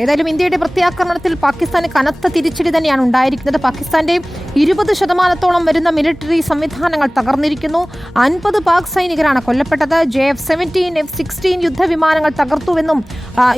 ഏതായാലും ഇന്ത്യയുടെ പ്രത്യാക്രമണത്തിൽ പാകിസ്ഥാന് കനത്ത തിരിച്ചടി തന്നെയാണ് ഉണ്ടായിരിക്കുന്നത്. പാകിസ്ഥാന്റെയും ഇരുപത് ശതമാനത്തോളം വരുന്ന മിലിറ്ററി സംവിധാനങ്ങൾ തകർന്നിരിക്കുന്നു. അൻപത് പാക് സൈനികരാണ് കൊല്ലപ്പെട്ടത്. J F seventeen F sixteen യുദ്ധവിമാനങ്ങൾ തകർത്തുവെന്നും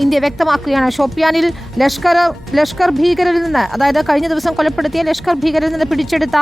ഇന്ത്യ വ്യക്തമാക്കുകയാണ്. ഷോപ്പിയാനിൽ ലഷ്കർ ലഷ്കർ ഭീകരരിൽ നിന്ന് അതായത് കഴിഞ്ഞ ദിവസം കൊലപ്പെടുത്തിയ ലഷ്കർ ഭീകരരിൽ നിന്ന് പിടിച്ചെടുത്ത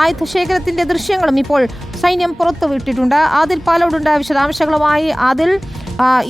ആയുധ ശേഖരത്തിന്റെ ദൃശ്യങ്ങളും ഇപ്പോൾ സൈന്യം പുറത്തുവിട്ടിട്ടുണ്ട്. ആദിൽ പാലോടുണ്ട് വിശദാംശങ്ങളുമായി. ആദിൽ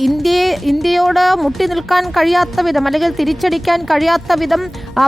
ഇന്ത്യയെ ഇന്ത്യയോട് മുട്ടി നിൽക്കാൻ കഴിയാത്ത വിധം അല്ലെങ്കിൽ തിരിച്ചടിക്കാൻ കഴിയാത്ത വിധം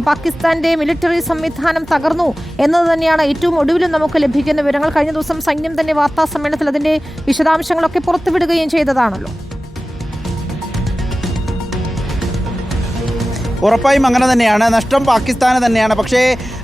പാകിസ്ഥാന്റെ മിലിറ്ററി സംവിധാനം തകർന്നു എന്നത് തന്നെയാണ് ഏറ്റവും ഒടുവിലും നമുക്ക് ലഭിക്കുന്ന വിവരങ്ങൾ. കഴിഞ്ഞ ദിവസം സൈന്യം തന്നെ വാർത്താ സമ്മേളനത്തിൽ അതിന്റെ വിശദാംശങ്ങളൊക്കെ പുറത്തുവിടുകയും ചെയ്തതാണല്ലോ. ഉറപ്പായും അങ്ങനെ തന്നെയാണ്. നഷ്ടം പാകിസ്ഥാന് തന്നെയാണ്. പക്ഷേ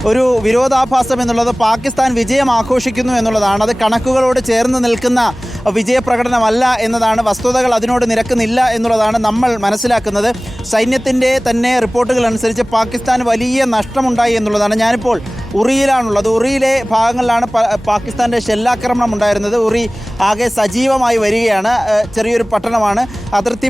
ഒരു വിരോധാഭാസം എന്നുള്ളത് പാകിസ്ഥാൻ വിജയം ആഘോഷിക്കുന്നു എന്നുള്ളതാണ്. അത് കണക്കുകളോട് ചേർന്ന് നിൽക്കുന്ന വിജയപ്രകടനമല്ല എന്നതാണ്. വസ്തുതകൾ അതിനോട് നിരക്കുന്നില്ല എന്നുള്ളതാണ് നമ്മൾ മനസ്സിലാക്കുന്നത്. സൈന്യത്തിന്റെ തന്നെ റിപ്പോർട്ടുകൾ അനുസരിച്ച് പാകിസ്ഥാൻ വലിയ നഷ്ടമുണ്ടായി എന്നുള്ളതാണ്. ഞാനിപ്പോൾ ഉറിയിലാണുള്ളത്. ഉറിയിലെ ഭാഗങ്ങളിലാണ് പാകിസ്ഥാന്റെ ഷെല്ലാക്രമണം ഉണ്ടായിരുന്നത്. ഉറി ആകെ സജീവമായി വരികയാണ്. ചെറിയൊരു പട്ടണമാണ്. അതിർത്തി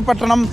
പട്ടണം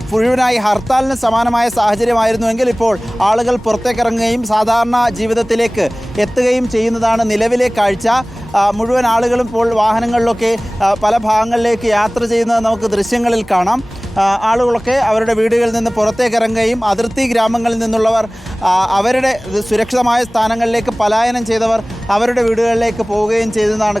മുഴുവനായി ഹർത്താലിന് സമാനമായ സാഹചര്യമായിരുന്നുവെങ്കിൽ ഇപ്പോൾ ആളുകൾ പുറത്തേക്കിറങ്ങുകയും സാധാരണ ജീവിതത്തിലേക്ക് എത്തുകയും ചെയ്യുന്നതാണ് നിലവിലെ കാഴ്ച ആ, മുഴുവൻ ആളുകളും ഇപ്പോൾ വാഹനങ്ങളിലൊക്കെ ആ, പല ഭാഗങ്ങളിലേക്ക് യാത്ര ചെയ്യുന്നത് നമുക്ക് ദൃശ്യങ്ങളിൽ കാണാം ആ, ആളുകളൊക്കെ അവരുടെ വീടുകളിൽ നിന്ന് പുറത്തേക്ക് ഇറങ്ങുകയും അതിർത്തി ഗ്രാമങ്ങളിൽ നിന്നുള്ളവർ ആ, അവരുടെ സുരക്ഷിതമായ സ്ഥാനങ്ങളിലേക്ക് പലായനം ചെയ്തവർ അവരുടെ വീടുകളിലേക്ക് പോവുകയും ചെയ്തതാണ്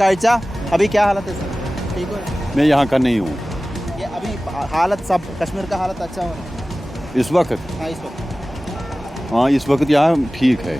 കാഴ്ച അഭി ക്യാ ഹാലത്ത് है सर? ठीक हो? मैं यहाँ का नहीं हूँ ये अभी हालत सब कश्मीर का हालत अच्छा हो रहा है इस वक्त हाँ, इस वक्त हाँ इस वक्त यहाँ ठीक है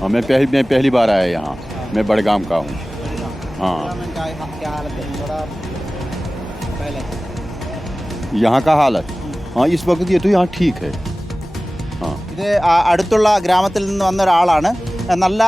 हाँ मैं पहली मैं पहली बार आया यहाँ मैं बड़गाम का हूँ हाँ में क्या क्या हालत है थोड़ा पहले यहाँ का हालत हाँ इस वक्त ये तो यहाँ ठीक है हाँ ഇത് ആ- അടുത്തുള്ള ഗ്രാമത്തിൽ നിന്ന് വന്ന ഒരാളാണ് നല്ല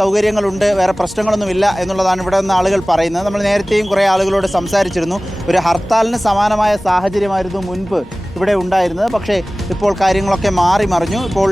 സൗകര്യങ്ങളുണ്ട് വേറെ പ്രശ്നങ്ങളൊന്നുമില്ല എന്നുള്ളതാണ് ഇവിടെ നിന്ന് ആളുകൾ പറയുന്നത്. നമ്മൾ നേരത്തെയും കുറേ ആളുകളോട് സംസാരിച്ചിരുന്നു. ഒരു ഹർത്താലിന് സമാനമായ സാഹചര്യമായിരുന്നു മുൻപ് ഇവിടെ ഉണ്ടായിരുന്നത്. പക്ഷേ ഇപ്പോൾ കാര്യങ്ങളൊക്കെ മാറി മറിഞ്ഞു. ഇപ്പോൾ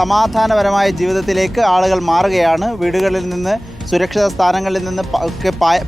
സമാധാനപരമായ ജീവിതത്തിലേക്ക് ആളുകൾ മാറുകയാണ്. വീടുകളിൽ നിന്ന് സുരക്ഷിത സ്ഥാനങ്ങളിൽ നിന്ന്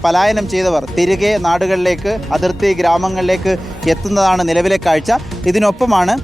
പലായനം ചെയ്തവർ തിരികെ നാടുകളിലേക്ക് അതിർത്തി ഗ്രാമങ്ങളിലേക്ക് എത്തുന്നതാണ് നിലവിലെ കാഴ്ച. ഇതിനൊപ്പമാണ്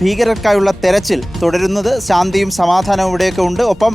ഭീകരർക്കായുള്ള തെരച്ചിൽ തുടരുന്നത് ശാന്തിയും സമാധാനവും ഇവിടെയൊക്കെ ഉണ്ട്. ഒപ്പം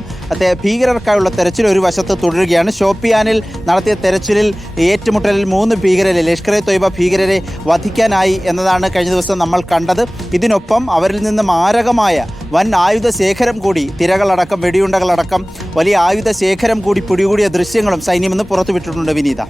ഭീകരർക്കായുള്ള തെരച്ചിൽ ഒരു വശത്ത് തുടരുകയാണ്. ഷോപ്പിയാനിൽ നടത്തിയ തെരച്ചിലിൽ ഏറ്റുമുട്ടലിൽ മൂന്ന് ഭീകരരെ ലഷ്കർ എ തൊയ്ബ ഭീകരരെ വധിക്കാനായി എന്നതാണ് കഴിഞ്ഞ ദിവസം നമ്മൾ കണ്ടത്. ഇതിനൊപ്പം അവരിൽ നിന്ന് മാരകമായ വൻ ആയുധ ശേഖരം കൂടി തിരകളടക്കം വെടിയുണ്ടകളടക്കം വലിയ ആയുധ ശേഖരം കൂടി പിടികൂടിയ ദൃശ്യങ്ങളും സൈന്യം ഇന്ന് പുറത്തുവിട്ടിട്ടുണ്ട് വിനീത.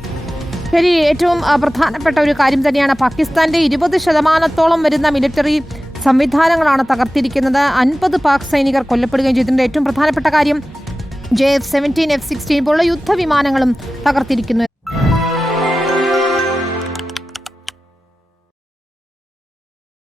ശരി ഏറ്റവും പ്രധാനപ്പെട്ട ഒരു കാര്യം തന്നെയാണ്. പാകിസ്ഥാന്റെ ഇരുപത് ശതമാനത്തോളം വരുന്ന മിലിറ്ററി സംവിധാനങ്ങളാണ് തകർത്തിരിക്കുന്നത്. അൻപത് പാക് സൈനികർ കൊല്ലപ്പെടുകയും ചെയ്തിട്ടുണ്ട് ഏറ്റവും പ്രധാനപ്പെട്ട കാര്യം J F seventeen F sixteen പോലുള്ള യുദ്ധവിമാനങ്ങളും തകർത്തിരിക്കുന്നു.